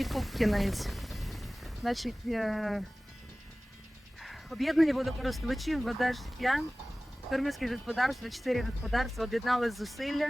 і кінець. Значить, е, об'єднання водокористувачів вода життя, фермерське господарство, чотири господарства об'єднали зусилля,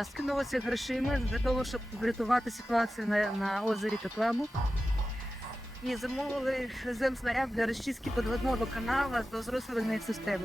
е, скинулися грошима для того, щоб врятувати ситуацію на, на озері Теплабу. І замовили земснаряд для розчистки підводного каналу до зрослої системи.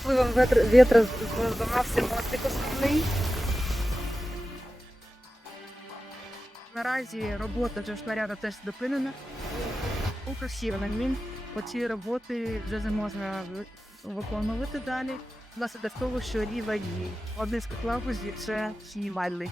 Впливом вітра зламався мостик основний. Наразі робота вже снаряда теж зупинена. Укрсів на мін. По цій роботи вже не можна виконувати далі. Внаслідок того, що рівень один з котлавузів це мінімальний.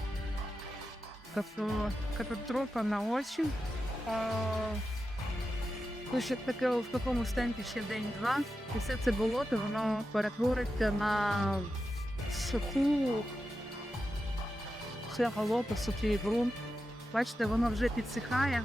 Тобто катастрофа на очі. Ну, ще таке в такому стенті ще день-два. І все це болото, воно перетвориться на суху, все голото, сухий ґрунт. Бачите, воно вже підсихає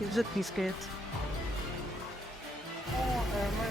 і вже тріскається. Е, Ми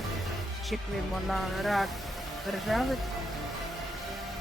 очікуємо на рак держави.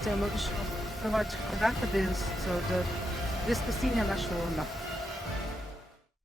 Це ми впливають заходи з з- з нашого